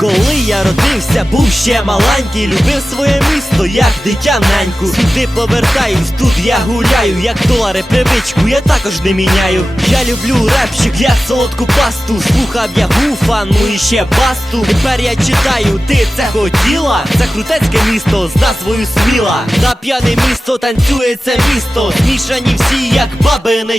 Коли я родився, був ще маленький, любив своє місто, як дитя неньку. Сюди повертаюсь, тут я гуляю, як долари привичку, я також не міняю. Я люблю репчик, я солодку пасту. Слухав я гуфа, ну і ще басту. Тепер я читаю, ти це хотіла? Це крутецьке місто з назвою Сміла. На п'яне місто танцює це місто. Змішані всі, як баби не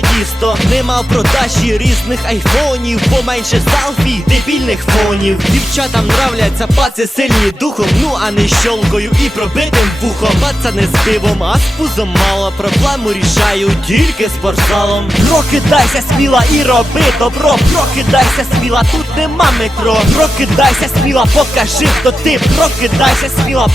тісто. Нема в продажі різних айфонів, поменше селфі, дебільних фонів. Дівчатам нравляться паци сильні духом, ну а не щолкою і пробитим вухом. Пацани з пивом, а з пузом мало проблему рішаю тільки з спортзалом. Прокидайся сміла і роби добро, прокидайся сміла, тут нема метро. Прокидайся сміла, покажи, хто ти. Прокидайся сміла,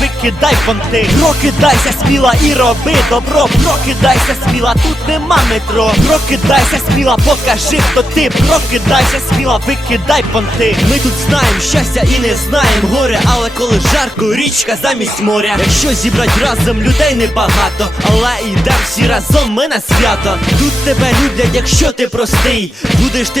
викидай понти. Прокидайся сміла і роби добро. Прокидайся сміла, тут нема метро. Прокидайся сміла, покажи, хто ти. Прокидайся сміла, викидай понти. Ми тут знаємо щастя і не знаємо горе, але коли жарко, річка замість моря. Якщо зібрать разом людей небагато, але йдем всі разом ми на свято. Тут тебе люблять, якщо ти простий. Будеш ти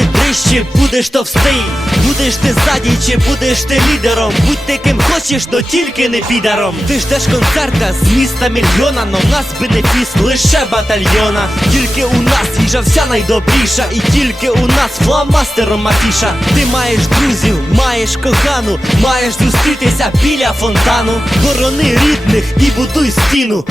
трищі, будеш товстий. Будеш ти ззаді, чи будеш ти лідером. Будь ти ким хочеш, но тільки не підаром. Ти ждеш концерта з міста мільйона, но в нас бенефіс лише батальйона. Тільки у нас їжа вся найдобріша, і тільки у нас фломастером афіша. Ти маєш друзів, маєш кохану, маєш зустрітися біля фонтану. Борони рідних і будуй стіну,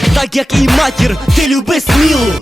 так як і матір, ти люби смілу.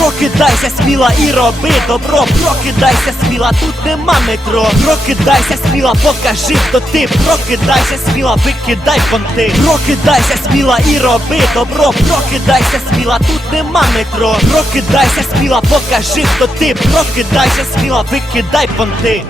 Прокидайся сміла і роби добро, прокидайся сміла, тут нема метро. Прокидайся сміла, покажи, хто ти. Прокидайся сміла, викидай понти. Прокидайся сміла і роби добро, прокидайся сміла, тут нема метро. Прокидайся сміла, покажи, хто ти. Прокидайся сміла, викидай понти.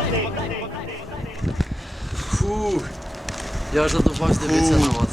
Я вже допомог дивитися на вас.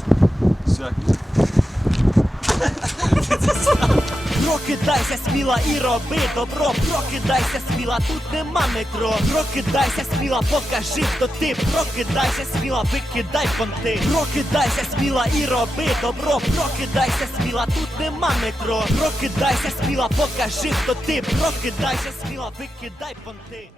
Прокидайся сміла і роби добро, прокидайся сміла, тут нема метро. Прокидайся сміла, покажи, хто ти. Прокидайся сміла, викидай понти. Прокидайся сміла і роби добро, прокидайся сміла, тут нема метро. Прокидайся сміла, покажи, хто ти. Прокидайся сміла, викидай понти.